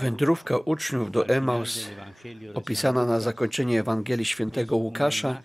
Wędrówka uczniów do Emaus, opisana na zakończenie Ewangelii Świętego Łukasza,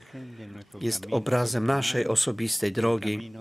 jest obrazem naszej osobistej drogi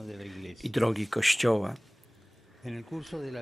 i drogi Kościoła.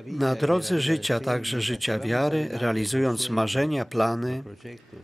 Na drodze życia, także życia wiary, realizując marzenia, plany,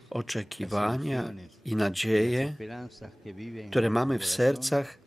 oczekiwania i nadzieje, które mamy w sercach,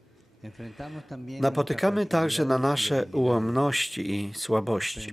napotykamy także na nasze ułomności i słabości.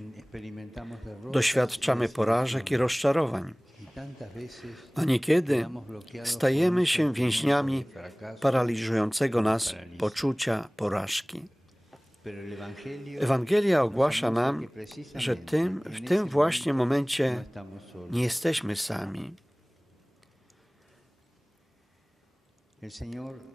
Doświadczamy porażek i rozczarowań, a niekiedy stajemy się więźniami paraliżującego nas poczucia porażki. Ewangelia ogłasza nam, że tym, w tym właśnie momencie nie jesteśmy sami.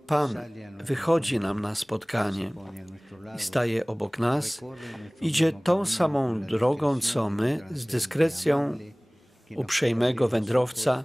Pan wychodzi nam na spotkanie i staje obok nas, idzie tą samą drogą co my, z dyskrecją uprzejmego wędrowca,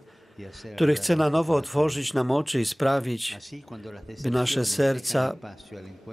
który chce na nowo otworzyć nam oczy i sprawić, by nasze serca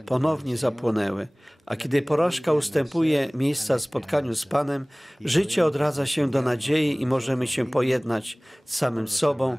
ponownie zapłonęły. A kiedy porażka ustępuje miejsca spotkaniu z Panem, życie odradza się do nadziei i możemy się pojednać z samym sobą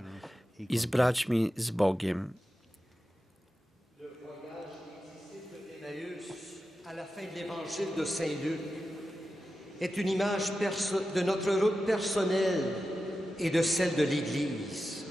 i z braćmi, z Bogiem. à la fin de l'évangile de Saint Luc est une image de notre route personnelle et de celle de l'Église.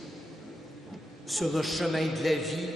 Sur le chemin de la vie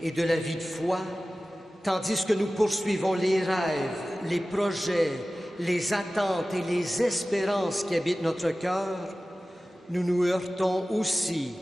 et de la vie de foi, tandis que nous poursuivons les rêves, les projets, les attentes et les espérances qui habitent notre cœur, nous nous heurtons aussi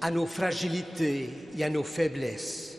à nos fragilités et à nos faiblesses.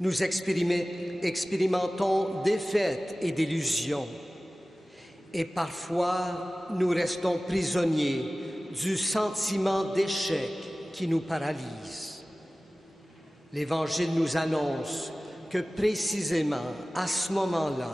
Nous expérime- expérimentons défaite et délusion. Et parfois, nous restons prisonniers du sentiment d'échec qui nous paralyse. L'Évangile nous annonce que précisément à ce moment-là,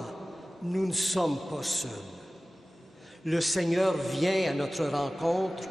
nous ne sommes pas seuls. Le Seigneur vient à notre rencontre,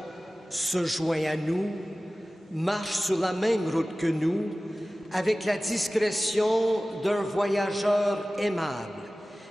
se joint à nous, marche sur la même route que nous, avec la discrétion d'un voyageur aimable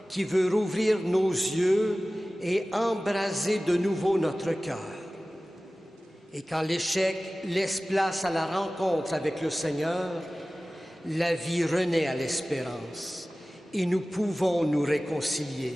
qui veut rouvrir nos yeux et embraser de nouveau notre cœur. Et quand l'échec laisse place à la rencontre avec le Seigneur, la vie renaît à l'espérance et nous pouvons nous réconcilier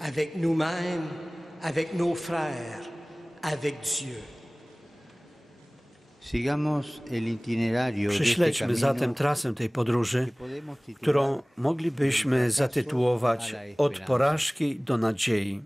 avec nous-mêmes, avec nos frères, avec Dieu. Prześledźmy zatem trasę tej podróży, którą moglibyśmy zatytułować Od porażki do nadziei.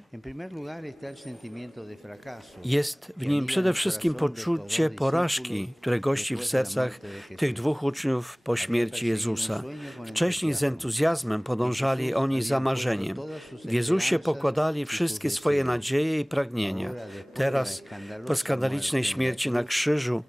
Jest w nim przede wszystkim poczucie porażki, które gości w sercach tych dwóch uczniów po śmierci Jezusa. Wcześniej z entuzjazmem podążali oni za marzeniem. W Jezusie pokładali wszystkie swoje nadzieje i pragnienia. Teraz, po skandalicznej śmierci na krzyżu,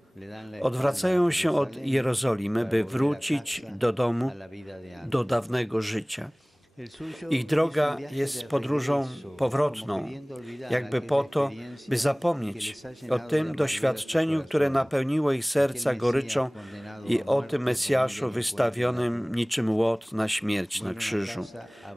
odwracają się od Jerozolimy, by wrócić do domu, do dawnego życia. Ich droga jest podróżą powrotną, jakby po to, by zapomnieć o tym doświadczeniu, które napełniło ich serca goryczą i o tym Mesjaszu wystawionym niczym łot na śmierć na krzyżu.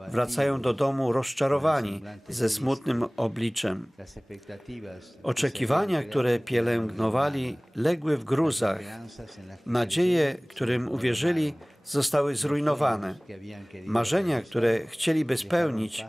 Wracają do domu rozczarowani, ze smutnym obliczem. Oczekiwania, które pielęgnowali, legły w gruzach. Nadzieje, którym uwierzyli, zostały zrujnowane. Marzenia, które chcieliby spełnić,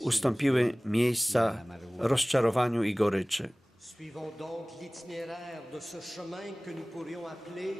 ustąpiły miejsca rozczarowaniu i goryczy. Suivons donc l'itinéraire de ce chemin que nous pourrions appeler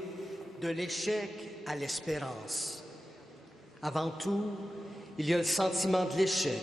de l'échec à l'espérance. Avant tout, il y a le sentiment de l'échec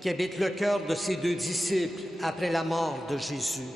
qui habite le cœur de ces deux disciples après la mort de Jésus.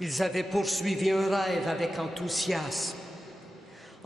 Ils avaient poursuivi un rêve avec enthousiasme.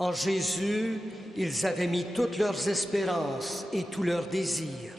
En Jésus, ils avaient mis toutes leurs espérances et tous leurs désirs.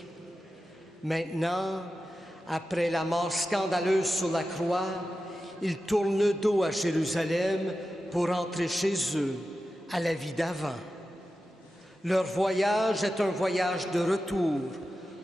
Maintenant, après la mort scandaleuse sur la croix, ils tournent le dos à Jérusalem pour entrer chez eux, à la vie d'avant. Leur voyage est un voyage de retour,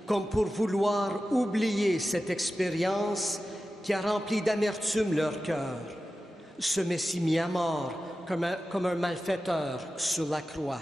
comme pour vouloir oublier cette expérience qui a rempli d'amertume leur cœur. Ce Messie mis à mort comme un, comme un malfaiteur sur la croix.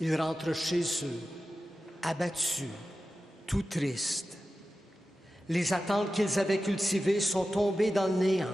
Ils rentrent chez eux abattus, tout tristes. Les attentes qu'ils avaient cultivées sont tombées dans le néant.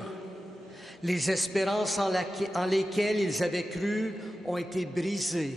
Les espérances en, en lesquelles ils avaient cru ont été brisées.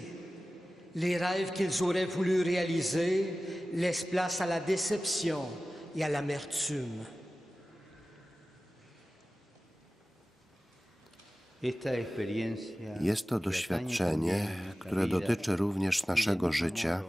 Les rêves qu'ils auraient voulu réaliser laissent place à la déception et à l'amertume. Jest to atañe doświadczenie, które dotyczy również naszego y mismo życia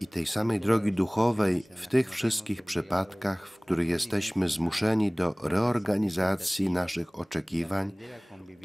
i tej samej drogi duchowej w tych wszystkich przypadkach, w których jesteśmy zmuszeni do reorganizacji naszych oczekiwań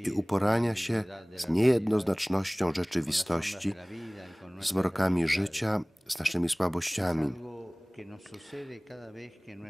i uporania się z niejednoznacznością rzeczywistości, z mrokami życia, z naszymi słabościami.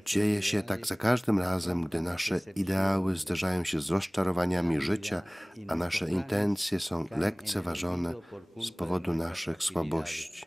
Dzieje się tak za każdym razem, gdy nasze ideały zderzają się z rozczarowaniami życia, a nasze intencje są lekceważone z powodu naszych słabości.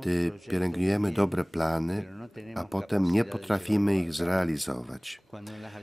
Gdy pielęgnujemy dobre plany, no a potem nie potrafimy ich zrealizować,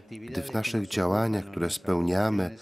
gdy w naszych działaniach, które spełniamy,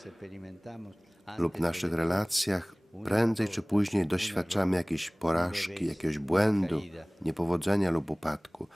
lub naszych relacjach prędzej czy później doświadczamy jakiejś porażki, jakiegoś błędu, niepowodzenia lub upadku.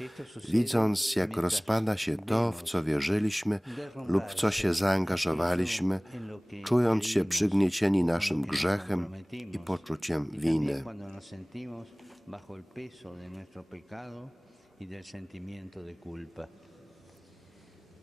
Widząc, jak rozpada się to, w co wierzyliśmy lub w co się zaangażowaliśmy, czując się przygniecieni naszym grzechem i poczuciem winy.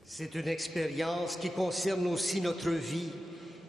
C'est une expérience qui concerne aussi notre vie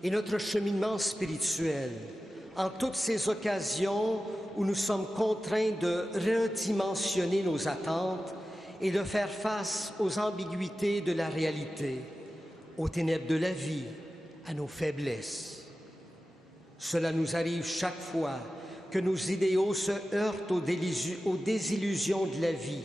et notre cheminement spirituel. En toutes ces occasions où nous sommes contraints de redimensionner nos attentes et de faire face aux ambiguïtés de la réalité, aux ténèbres de la vie, à nos faiblesses. Cela nous arrive chaque fois que nos idéaux se heurtent aux, désillusions de la vie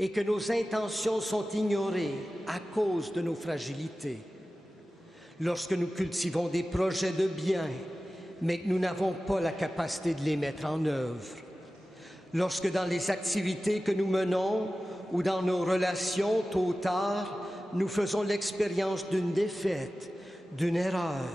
et que nos intentions sont ignorées à cause de nos fragilités. Lorsque nous cultivons des projets de bien, mais que nous n'avons pas la capacité de les mettre en œuvre. Lorsque dans les activités que nous menons ou dans nos relations, tôt ou tard, nous faisons l'expérience d'une défaite, d'une erreur,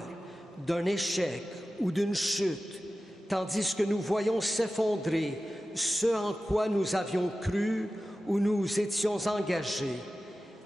d'un échec ou d'une chute, tandis que nous voyons s'effondrer ce en quoi nous avions cru ou nous étions engagés,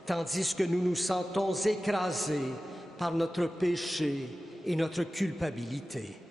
tandis que nous nous sentons écrasés par notre péché et notre culpabilité.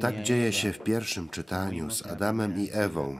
Tak dzieje się w pierwszym czytaniu z Adamem i Ewą.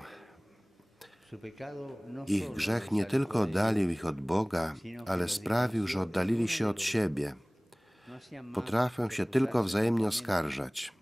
No Ich grzech nie tylko oddalił ich od Boga, ale sprawił, że oddalili się od siebie. No Potrafią się tylko wzajemnie oskarżać.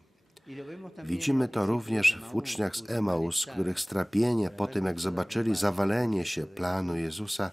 Y Widzimy to również w uczniach z Emaus, których strapienie po tym, jak zobaczyli zawalenie się planu Jezusa,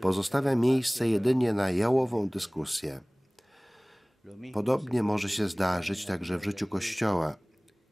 pozostawia miejsce jedynie na jałową dyskusję. Podobnie może się zdarzyć także w życiu Kościoła,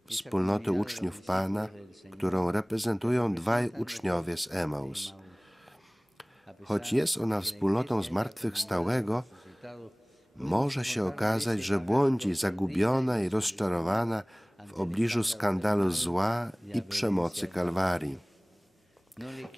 wspólnoty uczniów Pana, którą reprezentują dwaj uczniowie z Emaus. Choć jest ona wspólnotą zmartwychwstałego, może się okazać, że błądzi zagubiona i rozczarowana w obliczu skandalu zła i przemocy Kalwarii.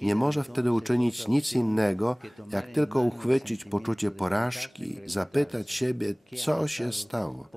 Nie może wtedy uczynić nic innego, jak tylko uchwycić poczucie porażki, zapytać siebie, co się stało,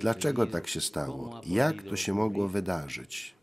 dlaczego tak się stało, jak to się mogło wydarzyć.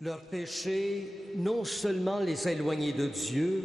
Leur péché non seulement les a éloignés de Dieu,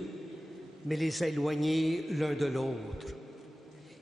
mais les a éloignés l'un de l'autre.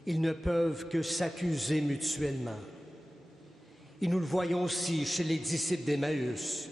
Ils ne peuvent que s'accuser mutuellement. Et nous le voyons aussi chez les disciples d'Emmaüs,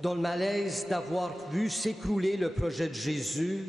dont le malaise d'avoir vu s'écrouler le projet de Jésus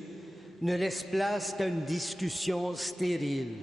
ne laisse place qu'à une discussion stérile.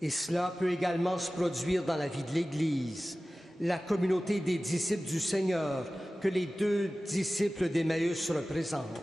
Et cela peut également se produire dans la vie de l'Église, la communauté des disciples du Seigneur que les deux disciples d'Emmaüs représentent.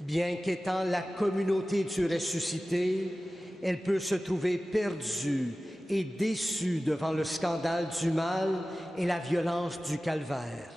Bien qu'étant la communauté du ressuscité, elle peut se trouver perdue et déçue devant le scandale du mal et la violence du calvaire.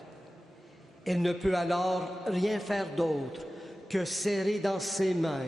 Elle ne peut alors rien faire d'autre que serrer dans ses mains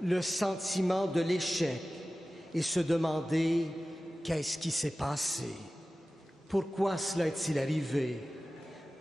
le sentiment de l'échec et se demander qu'est-ce qui s'est passé? Pourquoi cela est-il arrivé?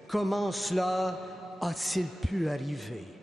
Comment cela a-t-il pu arriver?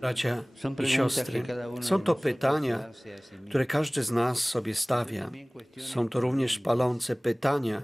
Bracia Są i siostry, są to pytania, które każdy z nas sobie stawia. Są to również palące pytania,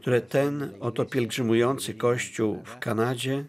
które ten oto pielgrzymujący Kościół w Kanadzie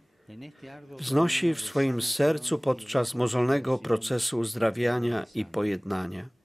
wznosi w swoim sercu podczas mozolnego procesu uzdrawiania i pojednania.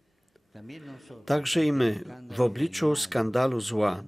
Także i my, w obliczu skandalu zła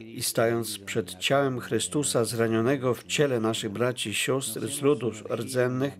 i stając przed ciałem Chrystusa zranionego w ciele naszych braci i sióstr z ludów rdzennych,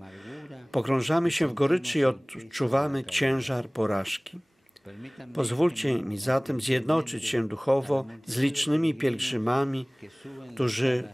pogrążamy się w goryczy i odczuwamy ciężar porażki. Pozwólcie mi zatem zjednoczyć się duchowo z licznymi pielgrzymami, którzy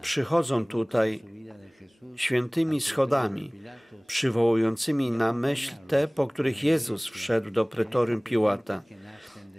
przychodzą tutaj świętymi schodami, przywołującymi na myśl te, po których Jezus wszedł do pretorium Piłata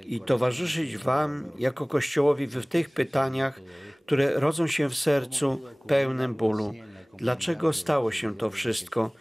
i towarzyszyć Wam jako Kościołowi w tych pytaniach, które rodzą się w sercu pełnym bólu. Dlaczego stało się to wszystko?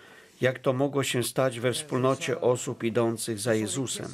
Jak to mogło się stać we wspólnocie osób idących za Jezusem?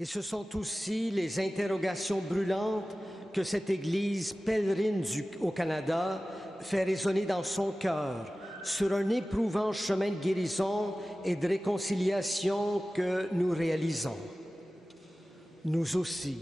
Et ce sont aussi les interrogations brûlantes que cette Église pèlerine au Canada fait résonner dans son cœur sur un éprouvant chemin de guérison et de réconciliation que nous réalisons. Nous aussi,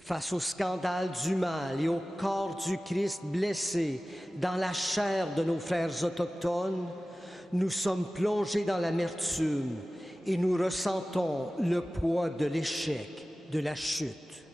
face au scandale du mal et au corps du Christ blessé dans la chair de nos frères autochtones, nous sommes plongés dans l'amertume et nous ressentons le poids de l'échec, de la chute.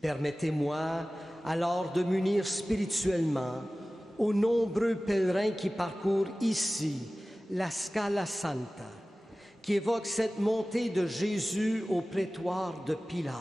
Permettez-moi alors de m'unir spirituellement aux nombreux pèlerins qui parcourent ici la Scala Santa, qui évoque cette montée de Jésus au prétoire de Pilate,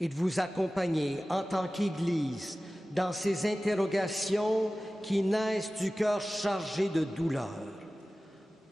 et de vous accompagner en tant qu'Église dans ces interrogations qui naissent du cœur chargé de douleur.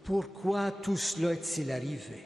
Pourquoi tout cela est-il arrivé?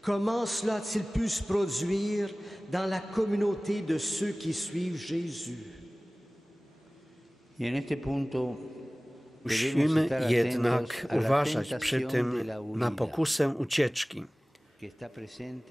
Comment cela a-t-il pu se produire dans la communauté de ceux qui suivent Jésus? Y Musimy jednak uważać przy tym na pokusę ucieczki,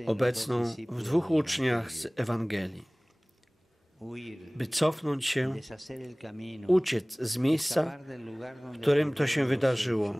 obecną w dwóch uczniach z Ewangelii, by cofnąć się, uciec z miejsca, w którym to się wydarzyło,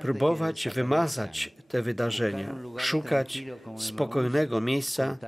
próbować wymazać te wydarzenia, szukać spokojnego miejsca,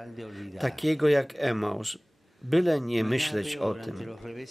takiego jak Emaus, byle nie myśleć o tym.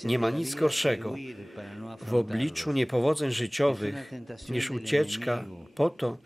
Nie ma nic gorszego w obliczu niepowodzeń życiowych niż ucieczka po to,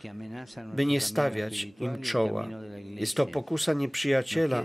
by nie stawiać im czoła. Jest to pokusa nieprzyjaciela,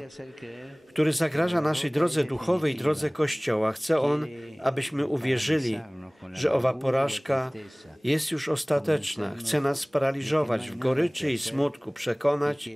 który zagraża naszej drodze duchowej i drodze Kościoła. Chce on, abyśmy uwierzyli, że owa porażka jest już ostateczna. Chce nas sparaliżować w goryczy i smutku, przekonać,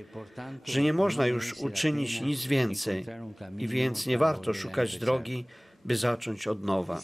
że nie można już uczynić nic więcej i więc nie warto szukać drogi, by zacząć od nowa.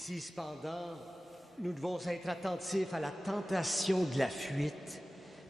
Nous devons être attentifs à la tentation de la fuite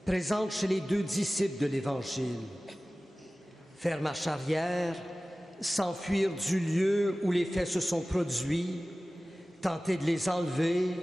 présente chez les deux disciples de l'Évangile. Faire marche arrière, s'enfuir du lieu où les faits se sont produits, tenter de les enlever,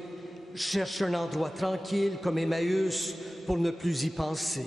chercher un endroit tranquille comme Emmaüs pour ne plus y penser.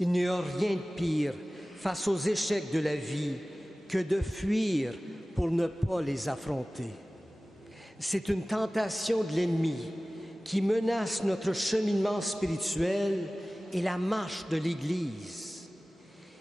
Il n'y a rien de pire face aux échecs de la vie que de fuir pour ne pas les affronter. C'est une tentation de l'ennemi qui menace notre cheminement spirituel et la marche de l'Église.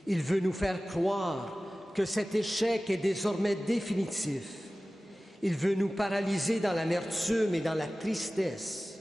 Il veut nous faire croire que cet échec est désormais définitif. Il veut nous paralyser dans l'amertume et dans la tristesse,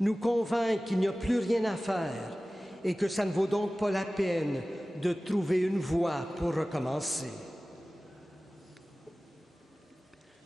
nous convaincre qu'il n'y a plus rien à faire et que ça ne vaut donc pas la peine de trouver une voie pour recommencer.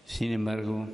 Sin embargo,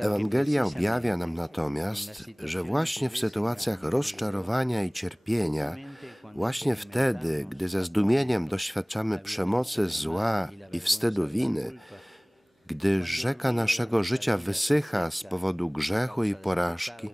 Ewangelia objawia nam natomiast, że właśnie w sytuacjach rozczarowania i cierpienia, właśnie wtedy, gdy ze zdumieniem doświadczamy przemocy zła i wstydu winy, gdy rzeka naszego życia wysycha z powodu grzechu i porażki,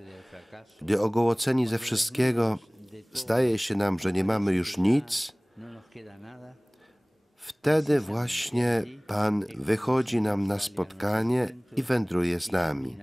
gdy ogołoceni ze wszystkiego zdaje się nam, że nie mamy już nic, wtedy właśnie Pan wychodzi nam na spotkanie i wędruje z nami.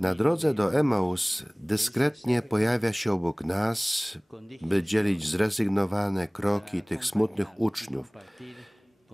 Na drodze do Emaus dyskretnie pojawia się obok nas, by dzielić zrezygnowane kroki tych smutnych uczniów.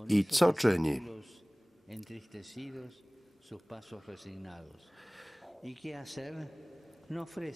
I co czyni?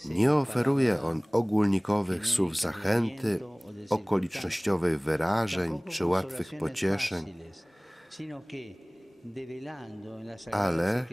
Nie oferuje on ogólnikowych słów zachęty, okolicznościowych wyrażeń czy łatwych pocieszeń, ale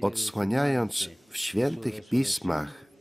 odsłaniając w świętych pismach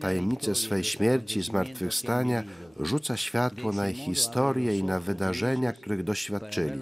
tajemnicę swej śmierci i zmartwychwstania, rzuca światło na ich historię i na wydarzenia, których doświadczyli.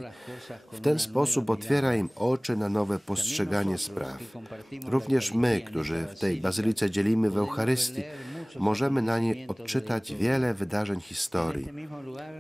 W ten sposób otwiera im oczy na nowe postrzeganie spraw. Również my, którzy w tej bazylice dzielimy w Eucharystii, możemy na niej odczytać wiele wydarzeń historii.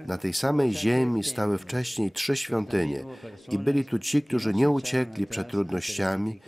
Na tej samej ziemi stały wcześniej trzy świątynie i byli tu ci, którzy nie uciekli przed trudnościami,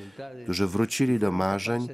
którzy wrócili do marzeń,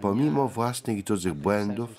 pomimo własnych i cudzych błędów,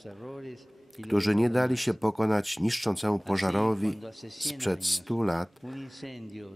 którzy nie dali się pokonać niszczącemu pożarowi sprzed stu lat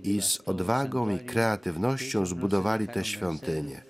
i z odwagą i kreatywnością zbudowali te świątynie.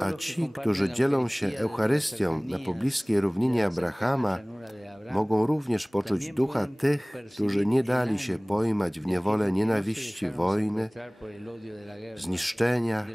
A ci, którzy dzielą się Eucharystią na pobliskiej równinie Abrahama, mogą również poczuć ducha tych, którzy nie dali się pojmać w niewolę nienawiści wojny, zniszczenia,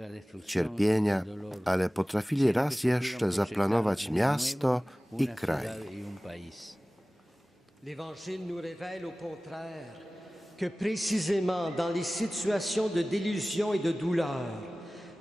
cierpienia, ale potrafili raz jeszcze zaplanować miasto i kraj. L'Évangile nous révèle au contraire que précisément dans les situations de délusion et de douleur,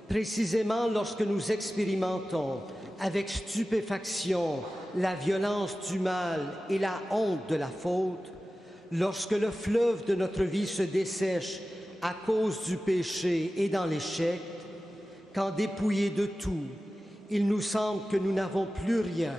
précisément lorsque nous expérimentons avec stupéfaction la violence du mal et la honte de la faute, lorsque le fleuve de notre vie se dessèche à cause du péché et dans l'échec, quand dépouillés de tout, il nous semble que nous n'avons plus rien,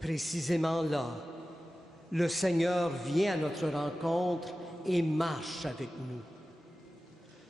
précisément là, le Seigneur vient à notre rencontre et marche avec nous.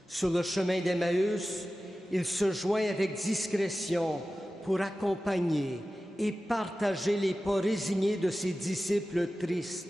Sur le chemin d'Emmaüs, il se joint avec discrétion pour accompagner et partager les pas résignés de ses disciples tristes.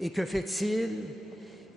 Et que fait-il?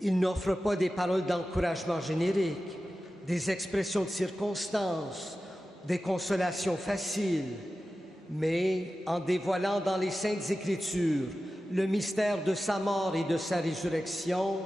Il n'offre pas des paroles d'encouragement génériques, des expressions de circonstance, des consolations faciles, mais en dévoilant dans les saintes écritures le mystère de sa mort et de sa résurrection,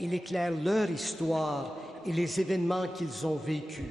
il éclaire leur histoire et les événements qu'ils ont vécus.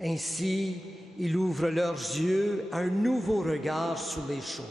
Ainsi, il ouvre leurs yeux à un nouveau regard sur les choses.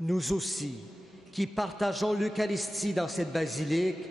Nous aussi, qui partageons l'Eucharistie dans cette basilique,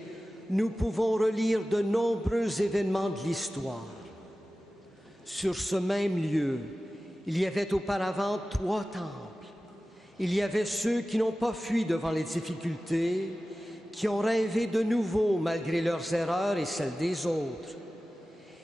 nous pouvons relire de nombreux événements de l'histoire. Sur ce même lieu, il y avait auparavant trois temples. Il y avait ceux qui n'ont pas fui devant les difficultés, qui ont rêvé de nouveau malgré leurs erreurs et celles des autres.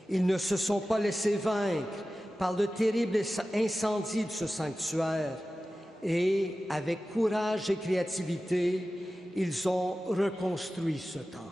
Ils ne se sont pas laissés vaincre par le terrible incendie de ce sanctuaire et, avec courage et créativité, ils ont reconstruit ce temple.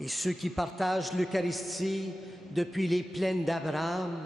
Et ceux qui partagent l'Eucharistie depuis les plaines d'Abraham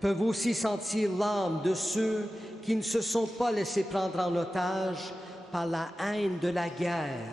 peuvent aussi sentir l'âme de ceux qui ne se sont pas laissés prendre en otage par la haine de la guerre,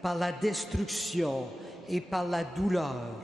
par la destruction et par la douleur,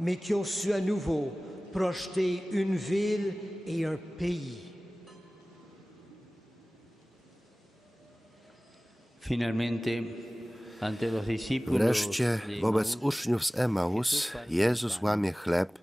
mais qui ont su à nouveau projeter une ville et un pays. Wreszcie wobec uczniów z Emaus Jezus łamie chleb,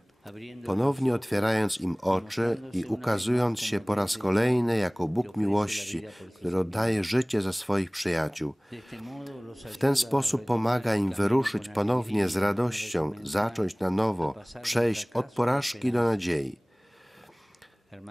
ponownie otwierając im oczy i ukazując się po raz kolejny jako Bóg miłości, który oddaje życie za swoich przyjaciół. W ten sposób pomaga im wyruszyć ponownie z radością, zacząć na nowo, przejść od porażki do nadziei.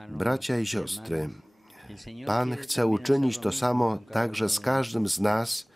Bracia i siostry, Pan chce uczynić to samo także z każdym z nas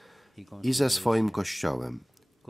i ze swoim Kościołem.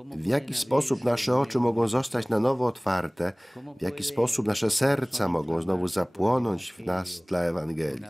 W jaki sposób nasze oczy mogą zostać na nowo otwarte, w jaki sposób nasze serca mogą znowu zapłonąć w nas dla Ewangelii.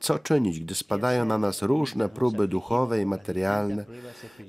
Co czynić, gdy spadają na nas różne próby duchowe i materialne,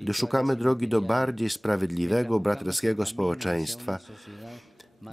gdy szukamy drogi do bardziej sprawiedliwego, braterskiego społeczeństwa,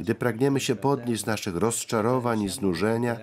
gdy pragniemy się podnieść z naszych rozczarowań i znużenia,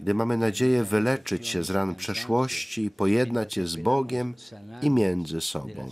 gdy mamy nadzieję wyleczyć się z ran przeszłości i pojednać się z Bogiem i między sobą.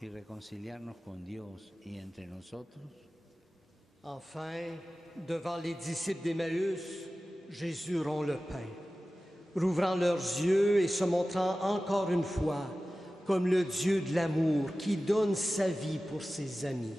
Y con Dios y entre nosotros, Enfin, devant les disciples d'Emmaüs, Jésus rompt le pain, rouvrant leurs yeux et se montrant encore une fois comme le Dieu de l'amour qui donne sa vie pour ses amis.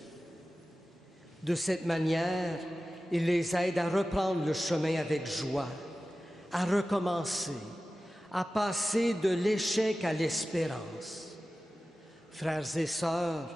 De cette manière, il les aide à reprendre le chemin avec joie, à recommencer, à passer de l'échec à l'espérance. Frères et sœurs,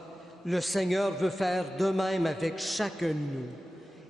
le Seigneur veut faire de même avec chacun de nous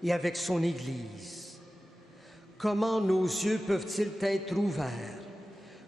et avec son Église. Comment nos yeux peuvent-ils être ouverts?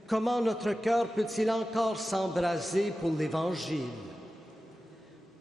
Comment notre cœur peut-il encore s'embraser pour l'Évangile?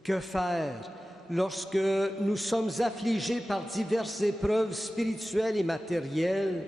Que faire lorsque nous sommes affligés par diverses épreuves spirituelles et matérielles,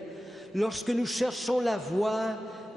lorsque nous cherchons la voie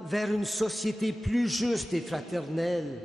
vers une société plus juste et fraternelle,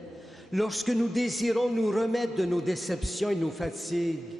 lorsque nous désirons nous remettre de nos déceptions et nos fatigues,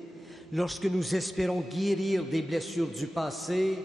lorsque nous espérons guérir des blessures du passé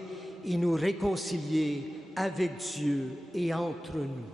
et nous réconcilier avec Dieu et entre nous.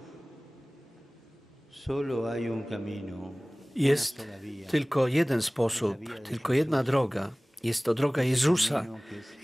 solo hay un camino, Jest tylko jeden sposób, tylko jedna droga. Jest to droga Jezusa.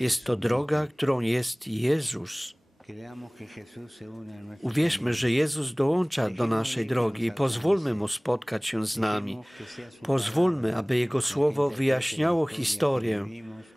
Jest to droga, którą jest Jezus. Uwierzmy, że Jezus dołącza do naszej drogi i pozwólmy Mu spotkać się z nami. Pozwólmy, aby Jego Słowo wyjaśniało historię,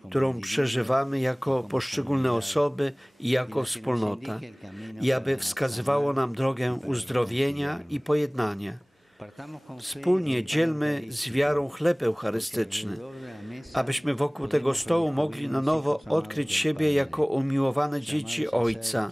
którą przeżywamy jako poszczególne osoby i jako wspólnota, i aby wskazywało nam drogę uzdrowienia i pojednania. Wspólnie dzielmy z wiarą chleb eucharystyczny, abyśmy wokół tego stołu mogli na nowo odkryć siebie jako umiłowane dzieci Ojca,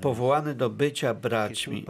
powołane do bycia braćmi.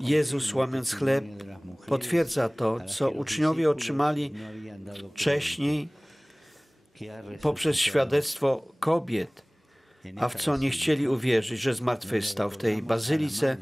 Jezus, łamiąc chleb, potwierdza to, co uczniowie otrzymali wcześniej poprzez świadectwo kobiet, a w co nie chcieli uwierzyć, że zmartwychwstał w tej bazylice,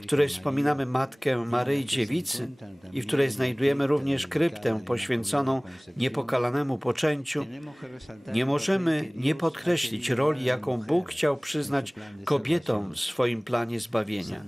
w której wspominamy Matkę Maryi Dziewicy i w której znajdujemy również kryptę poświęconą niepokalanemu poczęciu, nie możemy nie podkreślić roli, jaką Bóg chciał przyznać kobietom w swoim planie zbawienia.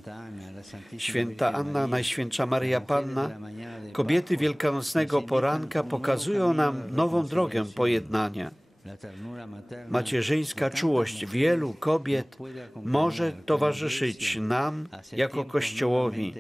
Święta Anna, Najświętsza Maria Panna, kobiety wielkanocnego poranka pokazują nam nową drogę pojednania. Macierzyńska czułość wielu kobiet może towarzyszyć nam jako Kościołowi.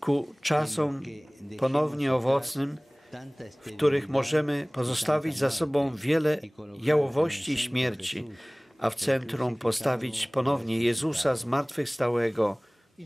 ku czasom ponownie owocnym, w których możemy pozostawić za sobą wiele jałowości i śmierci, a w centrum postawić ponownie Jezusa zmartwychwstałego,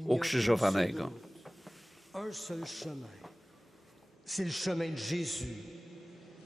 ukrzyżowanego. Un seul chemin. C'est le chemin de Jésus.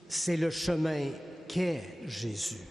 C'est le chemin qu'est Jésus.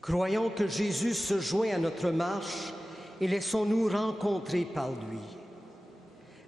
Croyons que Jésus se joint à notre marche et laissons-nous rencontrer par lui.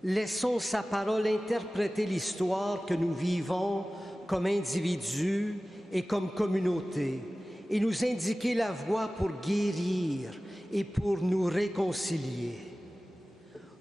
Laissons sa parole interpréter l'histoire que nous vivons comme individus et comme communauté et nous indiquer la voie pour guérir et pour nous réconcilier.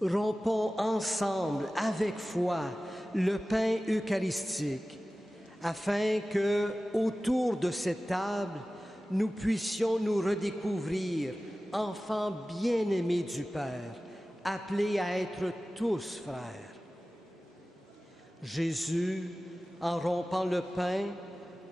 Rompons ensemble avec foi le pain eucharistique afin que autour de cette table nous puissions nous redécouvrir enfants bien-aimés du Père, appelés à être tous frères. Jésus, en rompant le pain,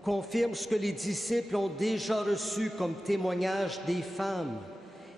confirme ce que les disciples ont déjà reçu comme témoignage des femmes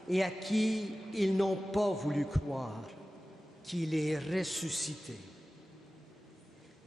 et à qui ils n'ont pas voulu croire, qu'il est ressuscité.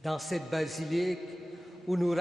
Dans cette basilique où nous,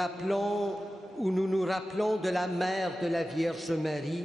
nous nous rappelons de la mère de la Vierge Marie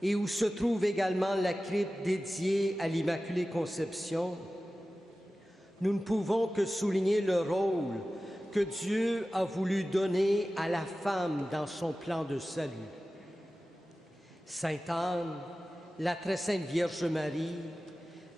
et où se trouve également la crypte dédiée à l'Immaculée Conception, nous ne pouvons que souligner le rôle que Dieu a voulu donner à la femme dans son plan de salut. Sainte Anne, la très sainte Vierge Marie,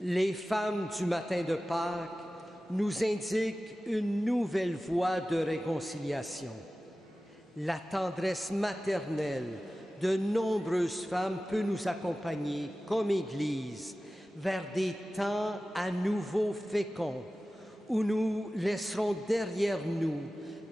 les femmes du matin de Pâques nous indiquent une nouvelle voie de réconciliation. La tendresse maternelle de nombreuses femmes peut nous accompagner comme Église vers des temps à nouveau féconds où nous laisserons derrière nous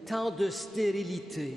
tant de stérilité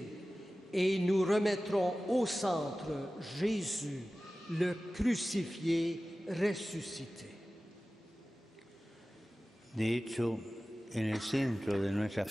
et nous remettrons au centre Jésus, le crucifié ressuscité.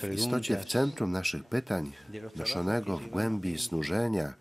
W istocie w centrum naszych pytań, noszonego w głębi znużenia,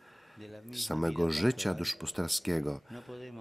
samego życia duszpasterskiego,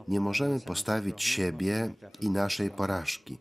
nie możemy postawić siebie i naszej porażki.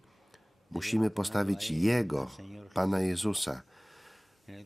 Musimy postawić Jego, Pana Jezusa.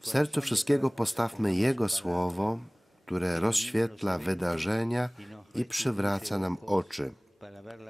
W sercu wszystkiego postawmy Jego słowo, które rozświetla wydarzenia i przywraca nam oczy,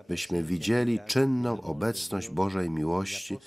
byśmy widzieli czynną obecność Bożej miłości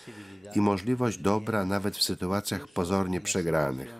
i możliwość dobra nawet w sytuacjach pozornie przegranych.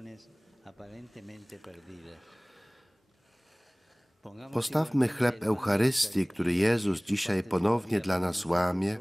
Postawmy chleb Eucharystii, który Jezus dzisiaj ponownie dla nas łamie,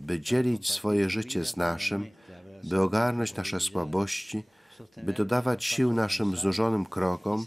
by dzielić swoje życie z naszym, by ogarnąć nasze słabości, by dodawać sił naszym znużonym krokom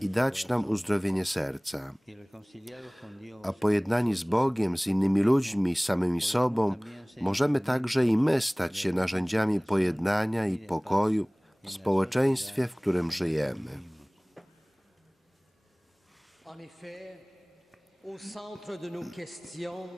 i dać nam uzdrowienie serca. A pojednani z Bogiem, z innymi ludźmi, z samymi sobą, możemy także i my stać się narzędziami pojednania i pokoju w społeczeństwie, w którym żyjemy. Au centre de nos questions,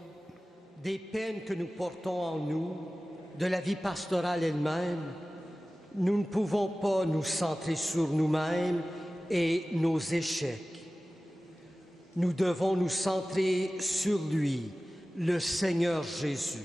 des peines que nous portons en nous, de la vie pastorale elle-même, nous ne pouvons pas nous centrer sur nous-mêmes et nos échecs. Nous devons nous centrer sur lui, le Seigneur Jésus.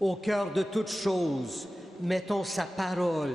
Au cœur de toute chose, mettons sa parole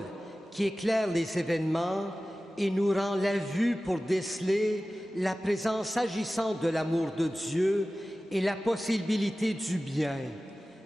qui éclaire les événements et nous rend la vue pour déceler la présence agissante de l'amour de Dieu et la possibilité du bien,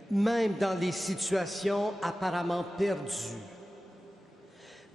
même dans les situations apparemment perdues.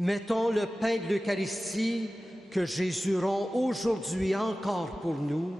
Mettons le pain de l'Eucharistie que Jésus rend aujourd'hui encore pour nous,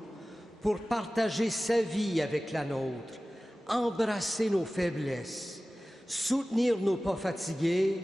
pour partager sa vie avec la nôtre, embrasser nos faiblesses, soutenir nos pas fatigués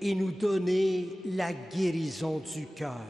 et nous donner la guérison du cœur.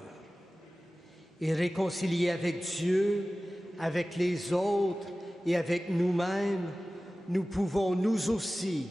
Et réconcilier avec Dieu, avec les autres et avec nous-mêmes, nous pouvons nous aussi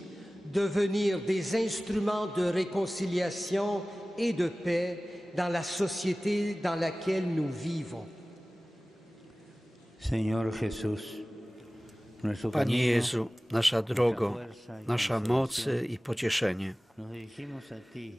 devenir des instruments de réconciliation et de paix dans la société dans laquelle nous vivons. Señor Jesús, Panie Jezu, nasza drogo, nasza moc i pocieszenie.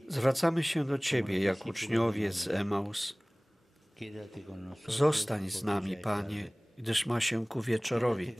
Zwracamy się do Ciebie jak uczniowie z Emaus. Zostań z nami, Panie, gdyż ma się ku wieczorowi.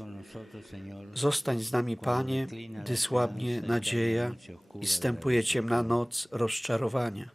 Zostań z nami, Panie, gdy słabnie nadzieja i stępuje ciemna noc rozczarowania.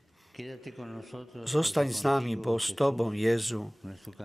Zostań z nami, bo z Tobą, Jezu,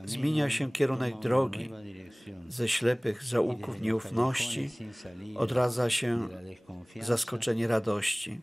zmienia się kierunek drogi. Ze ślepych zaułków nieufności odradza się zaskoczenie radości.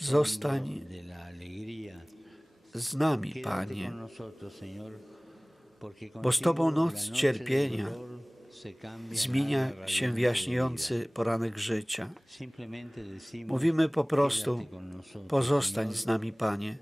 Zostań z nami, Panie, bo z Tobą noc cierpienia zmienia się w jaśniejący poranek życia. Mówimy po prostu, pozostań z nami, Panie,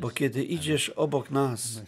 bo kiedy idziesz obok nas,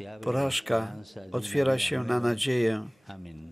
la porażka otwiera się na nadzieję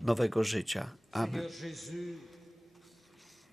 nowego życia. Amen.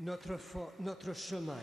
Notre, fo- notre chemin,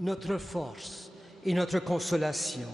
notre force et notre consolation,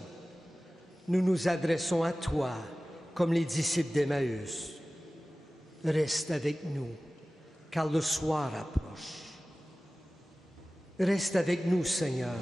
nous nous adressons à toi comme les disciples d'Emmaüs. Reste avec nous, car le soir approche. Reste avec nous, Seigneur,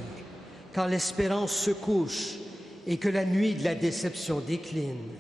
quand l'espérance se couche et que la nuit de la déception décline.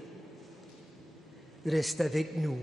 Reste avec nous,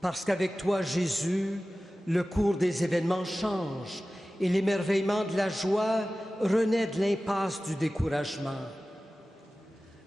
parce qu'avec toi, Jésus, le cours des événements change et l'émerveillement de la joie renaît de l'impasse du découragement.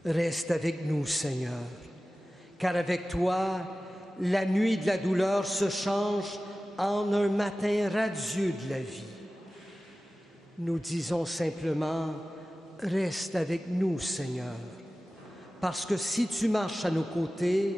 Reste avec nous, Seigneur, car avec toi, la nuit de la douleur se change en un matin radieux de la vie. Nous disons simplement, reste avec nous, Seigneur, parce que si tu marches à nos côtés,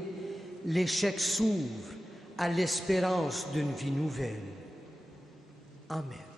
l'échec s'ouvre à l'espérance d'une vie nouvelle. Amen.